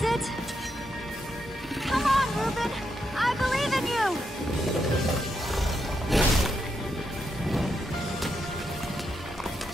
That's it. Come on, Reuben. I believe in you.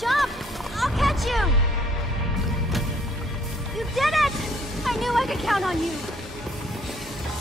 Jump! I'll catch you! You did it! I knew I could count on you.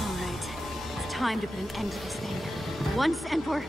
All right. It's time to put an end to this thing. Once and for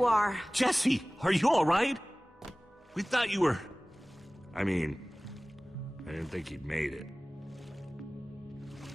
you are. Jesse, are you all right? We thought you were. I mean, I didn't think he'd made it.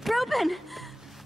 Reuben!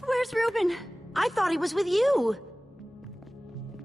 Where's Reuben? I thought he was with you.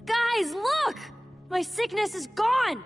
Guys, look! My sickness is gone!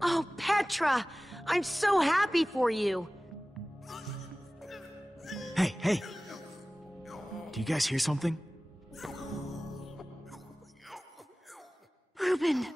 Oh, Petra, I'm so happy for you. Hey, hey! Do you guys hear something? Reuben!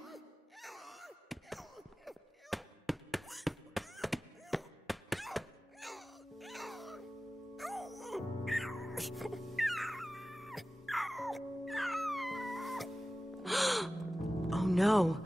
Oh no.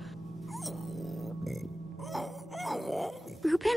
Reuben?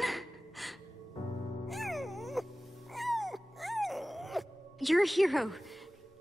You're a hero.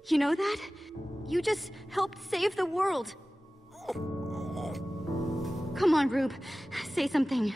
You know that? You just helped save the world. Come on, Rube. Say something.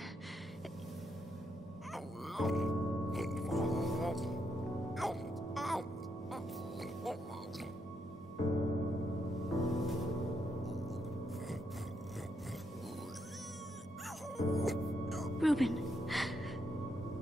Reuben,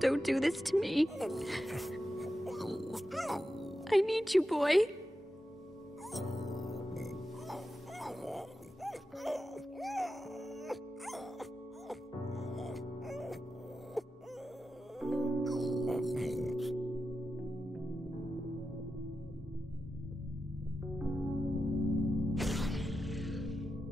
don't do this to me. I need you, boy.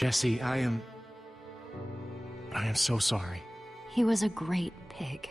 Jesse, I am. I am so sorry. He was a great pig.